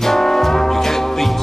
to me. You can't beat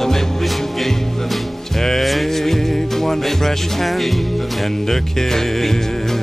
the memories you gave for me. Take sweet, sweet one fresh and tender kiss.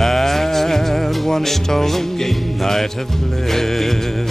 Add one stolen night of bliss.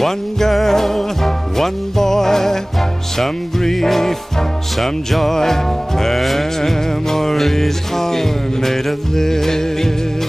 One girl, one boy, some grief, some joy. Memories are made of this.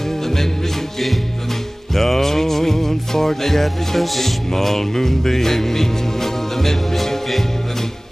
Forget the small moonbeam.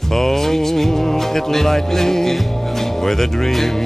Fold oh, it lightly with a dream.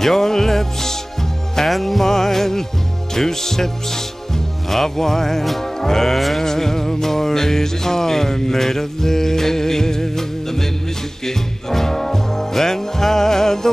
Your lips and mine, two sips of wine. Memories are made of this.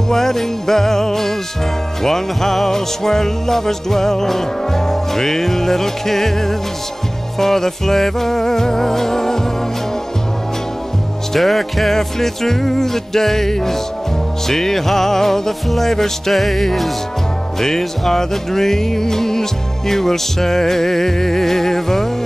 Wedding bells, one house where lovers dwell, three little kids for the flavor. Stir carefully through the days, see how the flavor stays. These are the dreams you will savor.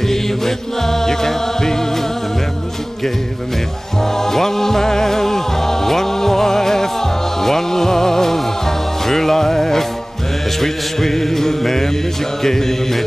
Gave me. You can't beat the memories you gave of me. One man, one wife, one love through life. The sweet, sweet memories you gave me.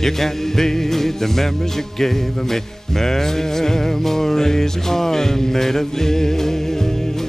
You can't beat the memories you gave me. Memories are made of this.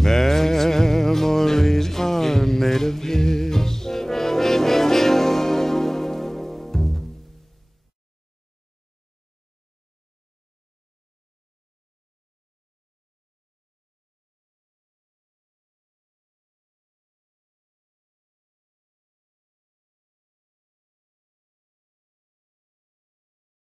Memories are made of